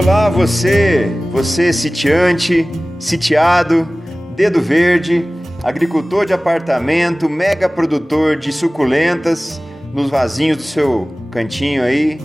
Olá, você, você sitiante, sitiado, dedo verde, agricultor de apartamento, mega produtor de suculentas nos vasinhos do seu cantinho aí,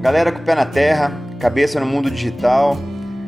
galera com o pé na terra, cabeça no mundo digital,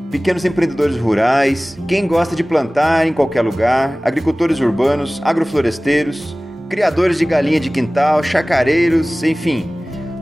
pequenos empreendedores rurais, quem gosta de plantar em qualquer lugar, agricultores urbanos, agrofloresteiros, criadores de galinha de quintal, chacareiros, enfim,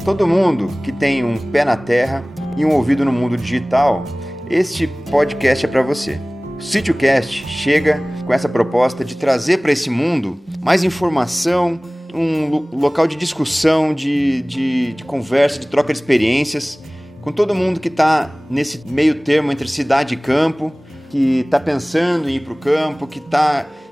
todo mundo que tem um pé na terra e um ouvido no mundo digital, este podcast é para você. O SítioCast chega com essa proposta de trazer para esse mundo mais informação, um local de discussão, de, de, de conversa, de troca de experiências com todo mundo que está nesse meio termo entre cidade e campo, que está pensando em ir para o campo, que, tá,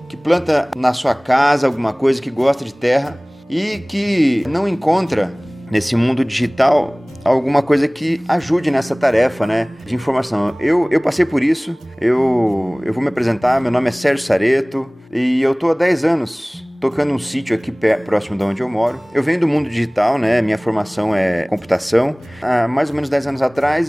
que planta na sua casa alguma coisa, que gosta de terra e que não encontra nesse mundo digital alguma coisa que ajude nessa tarefa né, de informação. Eu, eu passei por isso, eu, eu vou me apresentar, meu nome é Sérgio Sareto e eu estou há 10 anos tocando um sítio aqui próximo de onde eu moro. Eu venho do mundo digital, né? Minha formação é computação. Há mais ou menos 10 anos atrás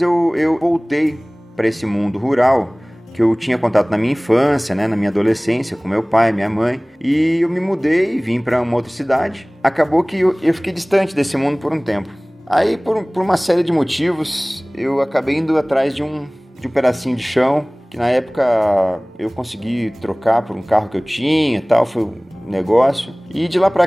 eu, eu voltei para esse mundo rural que eu tinha contato na minha infância, né, na minha adolescência, com meu pai, minha mãe, e eu me mudei e vim para uma outra cidade. Acabou que eu, eu fiquei distante desse mundo por um tempo. Aí, por, por uma série de motivos, eu acabei indo atrás de um, de um pedacinho de chão que na época eu consegui trocar por um carro que eu tinha, tal, foi um negócio. E de lá para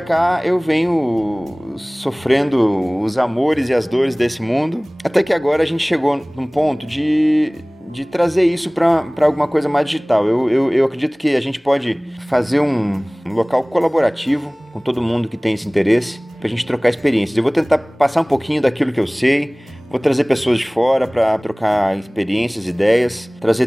cá eu venho sofrendo os amores e as dores desse mundo, até que agora a gente chegou num ponto de de trazer isso para alguma coisa mais digital. Eu, eu, eu, acredito que a gente pode fazer um, um local colaborativo com todo mundo que tem esse interesse para a gente trocar experiências. Eu vou tentar passar um pouquinho daquilo que eu sei, vou trazer pessoas de fora para trocar experiências, ideias, trazer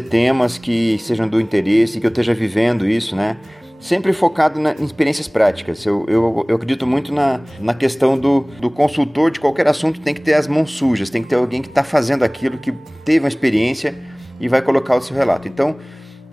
temas que sejam do interesse, que eu esteja vivendo isso, né? sempre focado na, em experiências práticas. Eu, eu, eu, acredito muito na, na questão do, do consultor de qualquer assunto, tem que ter as mãos sujas, tem que ter alguém que está fazendo aquilo, que teve uma experiência e vai colocar o seu relato. Então,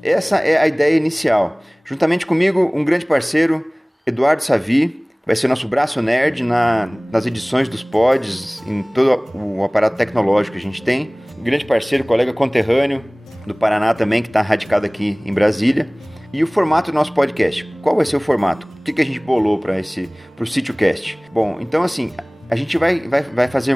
essa é a ideia inicial. Juntamente comigo, um grande parceiro, Eduardo Savi, vai ser nosso braço nerd na, nas edições dos pods, em todo o aparato tecnológico que a gente tem. Um grande parceiro, colega conterrâneo do Paraná também, que está radicado aqui em Brasília. E o formato do nosso podcast. Qual vai ser o formato? O que, que a gente bolou para esse para o SítioCast? Bom, então assim, a gente vai, vai, vai fazer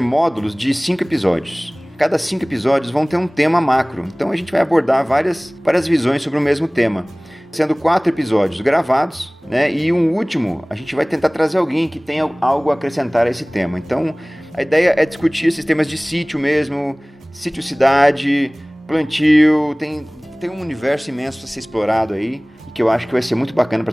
módulos de cinco episódios. Cada cinco episódios vão ter um tema macro, então a gente vai abordar várias, várias visões sobre o mesmo tema. Sendo quatro episódios gravados, né? E um último, a gente vai tentar trazer alguém que tenha algo a acrescentar a esse tema. Então, a ideia é discutir sistemas de sítio mesmo, sítio-cidade, plantio, tem, tem um universo imenso a ser explorado aí e que eu acho que vai ser muito bacana para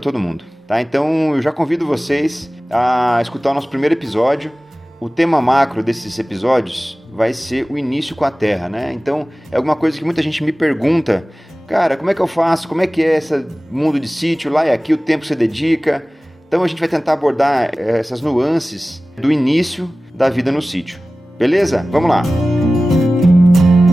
todo mundo, tá? Então, eu já convido vocês a escutar o nosso primeiro episódio. O tema macro desses episódios vai ser o início com a Terra, né? Então é alguma coisa que muita gente me pergunta, cara, como é que eu faço? Como é que é esse mundo de sítio lá e aqui, o tempo que você dedica? Então a gente vai tentar abordar eh, essas nuances do início da vida no sítio. Beleza? Vamos lá!